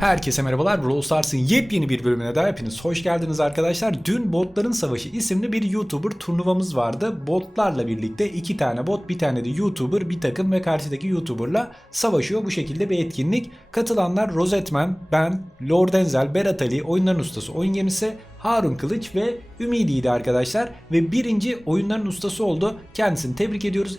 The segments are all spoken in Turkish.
Herkese merhabalar. Brawl Stars'ın yepyeni bir bölümüne daha hepiniz hoş geldiniz arkadaşlar. Dün Botların Savaşı isimli bir YouTuber turnuvamız vardı. Botlarla birlikte iki tane bot, bir tane de YouTuber, bir takım ve karşıdaki YouTuber'la savaşıyor. Bu şekilde bir etkinlik. Katılanlar Rosetman, ben, Lord Enzel, Berat Ali, oyunların ustası, oyun gemisi, Harun Kılıç ve Ümidi'ydi arkadaşlar. Ve birinci oyunların ustası oldu. Kendisini tebrik ediyoruz.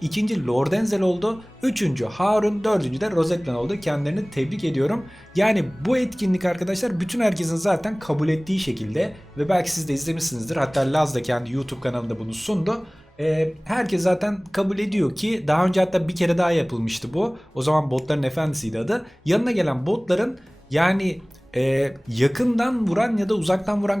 İkinci Lord Enzel oldu. Üçüncü Harun, dördüncü de Rosetman oldu. Kendilerini tebrik ediyorum. Yani bu etkinlik arkadaşlar bütün herkesin zaten kabul ettiği şekilde ve belki siz de izlemişsinizdir. Hatta Laz da kendi YouTube kanalında bunu sundu. Ee, herkes zaten kabul ediyor ki daha önce hatta bir kere daha yapılmıştı bu. O zaman botların efendisiydi adı. Yanına gelen botların yani e, yakından vuran ya da uzaktan vuran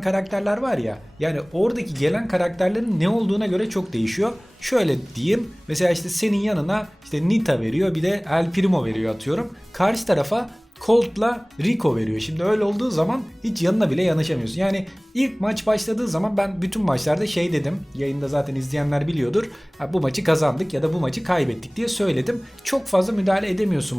karakterler var ya. Yani oradaki gelen karakterlerin ne olduğuna göre çok değişiyor. Şöyle diyeyim. Mesela işte senin yanına işte Nita veriyor bir de El Primo veriyor atıyorum. Karşı tarafa Colt'la Rico veriyor. Şimdi öyle olduğu zaman hiç yanına bile yanaşamıyorsun. Yani ilk maç başladığı zaman ben bütün maçlarda şey dedim. Yayında zaten izleyenler biliyordur. Bu maçı kazandık ya da bu maçı kaybettik diye söyledim. Çok fazla müdahale edemiyorsun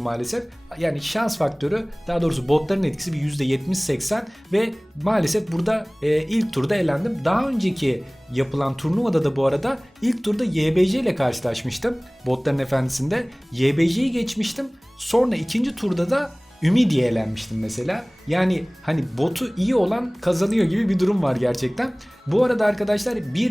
maalesef. Yani şans faktörü daha doğrusu botların etkisi bir %70-80 ve maalesef burada e, ilk turda elendim. Daha önceki yapılan turnuvada da bu arada ilk turda YBC ile karşılaşmıştım. Botların efendisinde. YBC'yi geçmiştim. Sonra ikinci turda da Ümidi'ye elenmiştim mesela. Yani hani botu iyi olan kazanıyor gibi bir durum var gerçekten. Bu arada arkadaşlar bir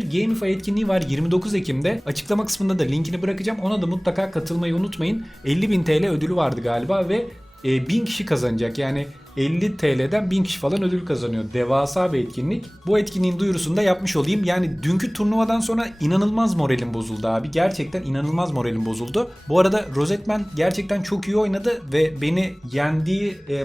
Gamify etkinliği var 29 Ekim'de. Açıklama kısmında da linkini bırakacağım. Ona da mutlaka katılmayı unutmayın. 50.000 TL ödülü vardı galiba ve e, 1000 kişi kazanacak. Yani 50 TL'den 1000 kişi falan ödül kazanıyor. Devasa bir etkinlik. Bu etkinliğin duyurusunu da yapmış olayım. Yani dünkü turnuvadan sonra inanılmaz moralim bozuldu abi. Gerçekten inanılmaz moralim bozuldu. Bu arada Rosetman gerçekten çok iyi oynadı ve beni yendiği e,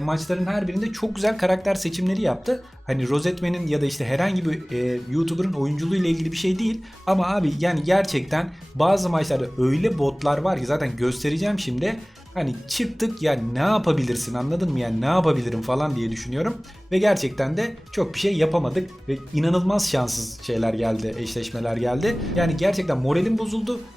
maçların her birinde çok güzel karakter seçimleri yaptı. Hani Rosetman'in ya da işte herhangi bir e, YouTuber'ın oyunculuğu ile ilgili bir şey değil. Ama abi yani gerçekten bazı maçlarda öyle botlar var ki zaten göstereceğim şimdi. Hani çıktık ya ne yapabilirsin anladın mı yani ne yapabilirim falan diye düşünüyorum. Ve gerçekten de çok bir şey yapamadık ve inanılmaz şanssız şeyler geldi, eşleşmeler geldi. Yani gerçekten moralim bozuldu.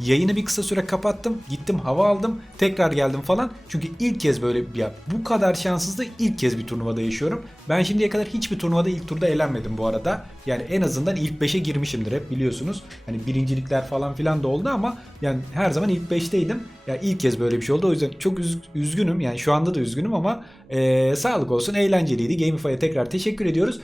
Yayını bir kısa süre kapattım. Gittim hava aldım. Tekrar geldim falan. Çünkü ilk kez böyle ya bu kadar şanssızlığı ilk kez bir turnuvada yaşıyorum. Ben şimdiye kadar hiçbir turnuvada ilk turda elenmedim bu arada. Yani en azından ilk 5'e girmişimdir hep biliyorsunuz. Hani birincilikler falan filan da oldu ama yani her zaman ilk 5'teydim. Ya ilk kez böyle bir şey oldu. O yüzden çok üz- üzgünüm. Yani şu anda da üzgünüm ama ee, sağlık olsun. Eğlenceliydi. Gamify'a tekrar teşekkür ediyoruz.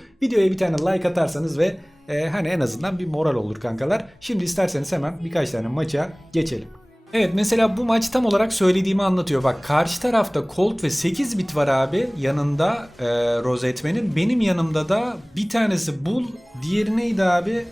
Videoya bir tane like atarsanız ve e, hani en azından bir moral olur kankalar. Şimdi isterseniz hemen birkaç tane maça geçelim. Evet mesela bu maç tam olarak söylediğimi anlatıyor. Bak karşı tarafta Colt ve 8 bit var abi yanında e, Rosetman'in. Benim yanımda da bir tanesi Bull. Diğeri neydi abi?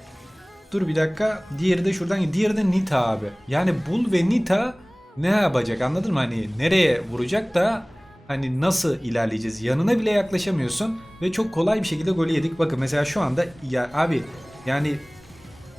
Dur bir dakika. Diğeri de şuradan. Diğeri de Nita abi. Yani Bull ve Nita ne yapacak anladın mı? Hani nereye vuracak da hani nasıl ilerleyeceğiz? Yanına bile yaklaşamıyorsun ve çok kolay bir şekilde golü yedik. Bakın mesela şu anda ya abi yani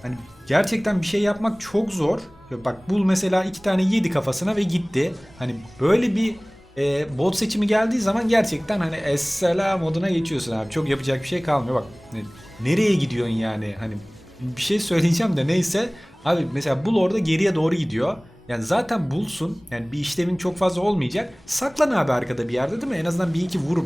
hani gerçekten bir şey yapmak çok zor. Bak Bull mesela iki tane yedi kafasına ve gitti. Hani böyle bir e, bot seçimi geldiği zaman gerçekten hani esselam moduna geçiyorsun abi. Çok yapacak bir şey kalmıyor. Bak ne- nereye gidiyorsun yani? Hani bir şey söyleyeceğim de neyse. Abi mesela Bull orada geriye doğru gidiyor. Yani zaten Bull'sun. Yani bir işlemin çok fazla olmayacak. Saklan abi arkada bir yerde değil mi? En azından bir iki vur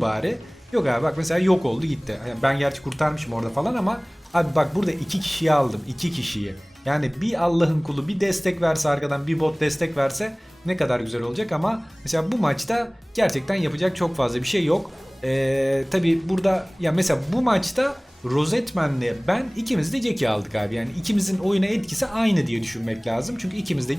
bari. Yok abi bak mesela yok oldu gitti. Yani ben gerçi kurtarmışım orada falan ama abi bak burada iki kişiyi aldım. iki kişiyi. Yani bir Allah'ın kulu bir destek verse arkadan bir bot destek verse ne kadar güzel olacak ama mesela bu maçta gerçekten yapacak çok fazla bir şey yok. Ee, tabi burada ya mesela bu maçta Rosetman'le ben ikimiz de Jackie aldık abi. Yani ikimizin oyuna etkisi aynı diye düşünmek lazım. Çünkü ikimiz de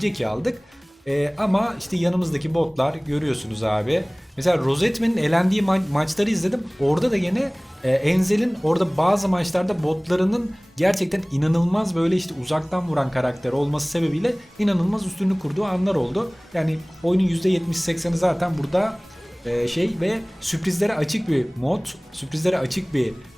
Jackie aldık. Ee, ama işte yanımızdaki botlar görüyorsunuz abi. Mesela Rosetman'in elendiği ma- maçları izledim. Orada da yine e, Enzel'in orada bazı maçlarda botlarının gerçekten inanılmaz böyle işte uzaktan vuran karakter olması sebebiyle inanılmaz üstünlük kurduğu anlar oldu. Yani oyunun %70-80'i zaten burada e, şey ve sürprizlere açık bir mod, sürprizlere açık bir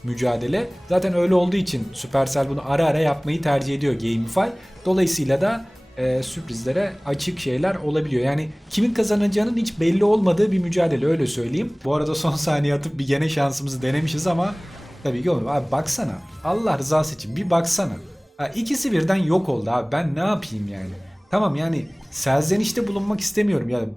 mücadele. Zaten öyle olduğu için Supercell bunu ara ara yapmayı tercih ediyor Gamify. Dolayısıyla da e, sürprizlere açık şeyler olabiliyor. Yani kimin kazanacağının hiç belli olmadığı bir mücadele öyle söyleyeyim. Bu arada son saniye atıp bir gene şansımızı denemişiz ama tabii ki olmuyor. Abi baksana. Allah rızası için bir baksana. Ha, ikisi birden yok oldu abi. Ben ne yapayım yani? Tamam yani serzenişte bulunmak istemiyorum. Yani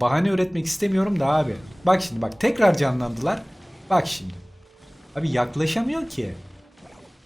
bahane üretmek istemiyorum da abi. Bak şimdi bak tekrar canlandılar. Bak şimdi. Abi yaklaşamıyor ki.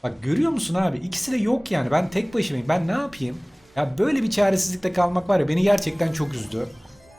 Bak görüyor musun abi? İkisi de yok yani. Ben tek başımayım. Ben ne yapayım? Ya böyle bir çaresizlikte kalmak var ya beni gerçekten çok üzdü.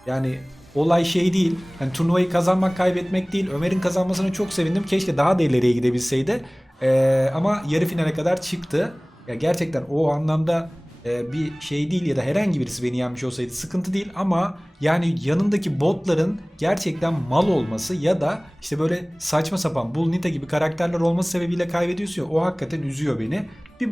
Yani olay şey değil. Hani turnuvayı kazanmak kaybetmek değil. Ömer'in kazanmasına çok sevindim. Keşke daha da ileriye gidebilseydi. Ee, ama yarı finale kadar çıktı. Ya gerçekten o anlamda e, bir şey değil ya da herhangi birisi beni yenmiş olsaydı sıkıntı değil ama yani yanındaki botların gerçekten mal olması ya da işte böyle saçma sapan Bull Nita gibi karakterler olması sebebiyle kaybediyorsun ya o hakikaten üzüyor beni. Bir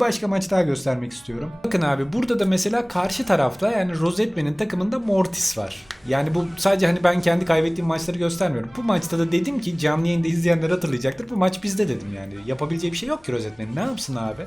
başka maç daha göstermek istiyorum. Bakın abi burada da mesela karşı tarafta yani Rosetman'in takımında Mortis var. Yani bu sadece hani ben kendi kaybettiğim maçları göstermiyorum. Bu maçta da dedim ki canlı yayında izleyenler hatırlayacaktır. Bu maç bizde dedim yani. Yapabileceği bir şey yok ki Rosetman'in. Ne yapsın abi?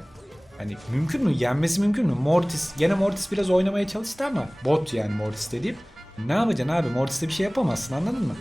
Hani mümkün mü? Yenmesi mümkün mü? Mortis. Gene Mortis biraz oynamaya çalıştı ama bot yani Mortis dediğim. Ne yapacaksın abi? Mortis'te bir şey yapamazsın anladın mı?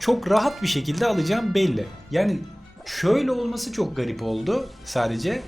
Çok rahat bir şekilde alacağım belli. Yani şöyle olması çok garip oldu sadece.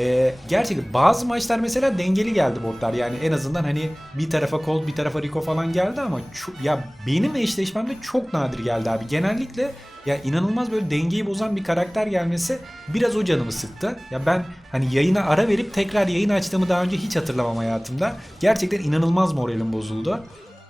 Ee, gerçekten bazı maçlar mesela dengeli geldi botlar. Yani en azından hani bir tarafa Colt bir tarafa Rico falan geldi ama ya benim eşleşmemde çok nadir geldi abi. Genellikle ya inanılmaz böyle dengeyi bozan bir karakter gelmesi biraz o canımı sıktı. Ya ben hani yayına ara verip tekrar yayın açtığımı daha önce hiç hatırlamam hayatımda. Gerçekten inanılmaz moralim bozuldu.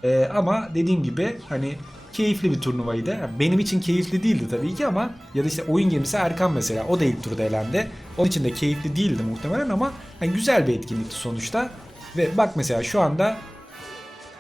Ee, ama dediğim gibi hani keyifli bir turnuvaydı. Yani benim için keyifli değildi tabii ki ama ya da işte oyun gemisi Erkan mesela o da ilk turda elendi. Onun için de keyifli değildi muhtemelen ama hani güzel bir etkinlikti sonuçta. Ve bak mesela şu anda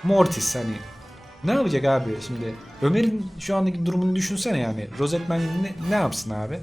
Mortis hani ne yapacak abi şimdi Ömer'in şu andaki durumunu düşünsene yani Rosetman ne, ne yapsın abi?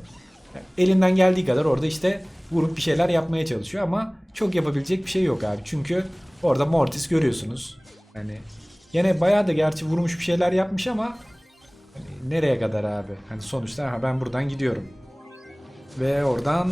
Yani elinden geldiği kadar orada işte vurup bir şeyler yapmaya çalışıyor ama çok yapabilecek bir şey yok abi. Çünkü orada Mortis görüyorsunuz. Hani Gene bayağı da gerçi vurmuş bir şeyler yapmış ama hani nereye kadar abi? Hani sonuçta ha ben buradan gidiyorum. Ve oradan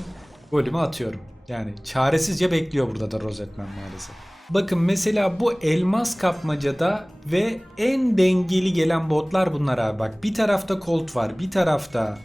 golümü atıyorum. Yani çaresizce bekliyor burada da Rosetman maalesef. Bakın mesela bu elmas kapmacada ve en dengeli gelen botlar bunlar abi. Bak bir tarafta Colt var, bir tarafta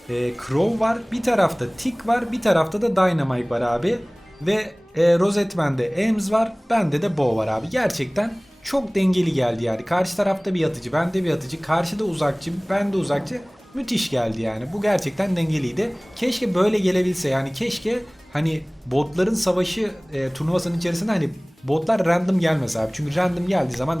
e, Crow var, bir tarafta Tick var, bir tarafta da Dynamite var abi. Ve e, Rosetman'de Ames var, bende de Bo var abi. Gerçekten çok dengeli geldi yani. Karşı tarafta bir yatıcı, bende bir yatıcı, karşıda uzakçı, bende uzakçı. Müthiş geldi yani. Bu gerçekten dengeliydi. Keşke böyle gelebilse yani keşke hani botların savaşı e, turnuvasının içerisinde hani botlar random gelmese abi. Çünkü random geldiği zaman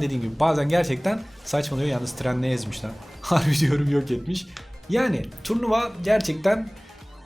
dediğim gibi bazen gerçekten saçmalıyor. Yalnız tren ne ezmiş lan. Harbi diyorum yok etmiş. Yani turnuva gerçekten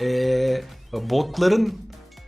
e, botların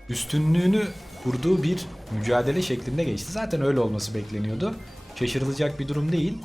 üstünlüğünü kurduğu bir mücadele şeklinde geçti. Zaten öyle olması bekleniyordu. Şaşırılacak bir durum değil.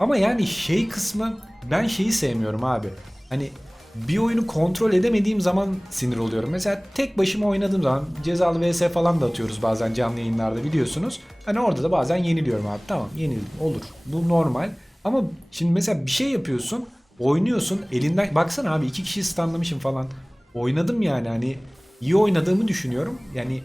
Ama yani şey kısmı ben şeyi sevmiyorum abi. Hani bir oyunu kontrol edemediğim zaman sinir oluyorum. Mesela tek başıma oynadığım zaman cezalı vs falan da atıyoruz bazen canlı yayınlarda biliyorsunuz. Hani orada da bazen yeniliyorum abi. Tamam yenildim olur. Bu normal. Ama şimdi mesela bir şey yapıyorsun. Oynuyorsun elinden baksana abi iki kişiyi stunlamışım falan. Oynadım yani hani iyi oynadığımı düşünüyorum. Yani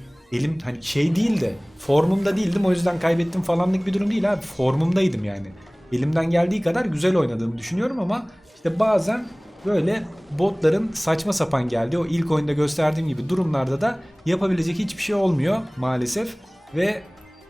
elim hani şey değil de formumda değildim o yüzden kaybettim falanlık bir durum değil abi. Formumdaydım yani. Elimden geldiği kadar güzel oynadığımı düşünüyorum ama işte bazen böyle botların saçma sapan geldiği o ilk oyunda gösterdiğim gibi durumlarda da yapabilecek hiçbir şey olmuyor maalesef ve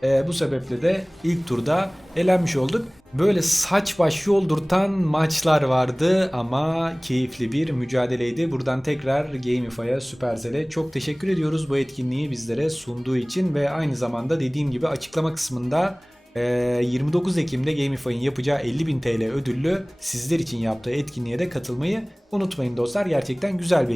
e, bu sebeple de ilk turda elenmiş olduk. Böyle saç baş yoldurtan maçlar vardı ama keyifli bir mücadeleydi. Buradan tekrar Gamify'a, Supercell'e çok teşekkür ediyoruz bu etkinliği bizlere sunduğu için ve aynı zamanda dediğim gibi açıklama kısmında e, 29 Ekim'de Gamify'ın yapacağı 50.000 TL ödüllü sizler için yaptığı etkinliğe de katılmayı unutmayın dostlar. Gerçekten güzel bir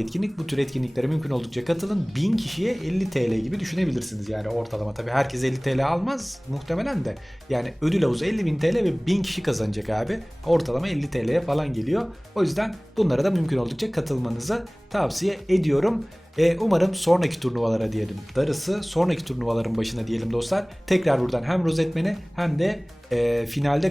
etkinlik. Bu tür etkinliklere mümkün oldukça katılın. 1000 kişiye 50 TL gibi düşünebilirsiniz yani ortalama. Tabi herkes 50 TL almaz muhtemelen de. Yani ödül havuzu 50.000 TL ve 1000 kişi kazanacak abi. Ortalama 50 TL'ye falan geliyor. O yüzden bunlara da mümkün oldukça katılmanızı tavsiye ediyorum. E, umarım sonraki turnuvalara diyelim darısı. Sonraki turnuvaların başına diyelim dostlar. Tekrar buradan hem Rozetmen'e hem de e, finalde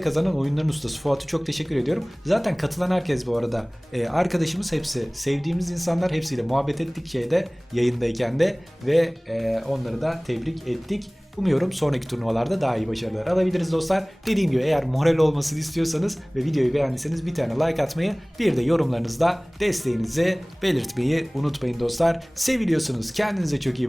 kazanan oyunların ustası Fuat'a çok teşekkür ediyorum. Zaten katılan herkes bu arada e, arkadaşımız hepsi sevdiğimiz insanlar hepsiyle muhabbet ettik şeyde yayındayken de ve e, onları da tebrik ettik. Umuyorum sonraki turnuvalarda daha iyi başarılar alabiliriz dostlar. Dediğim gibi eğer moral olmasını istiyorsanız ve videoyu beğendiyseniz bir tane like atmayı bir de yorumlarınızda desteğinizi belirtmeyi unutmayın dostlar. Seviliyorsunuz. Kendinize çok iyi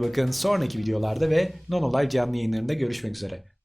bakın. Sonraki videolarda ve Nono Live canlı yayınlarında görüşmek üzere.